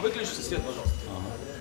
выключите свет, пожалуйста.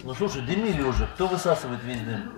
Ну слушай, дымили уже. Кто высасывает весь дым?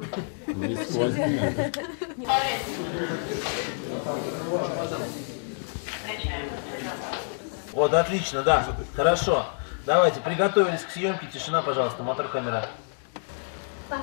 Вот, отлично, да. Хорошо. Давайте, приготовились к съемке. Тишина, пожалуйста. Мотор камера. Пап,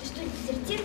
ты что, дезертир?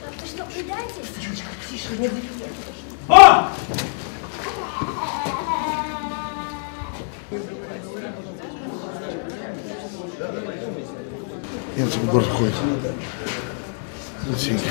Пап, ты что, предатель? Немцы в город ходят. Лысенькие.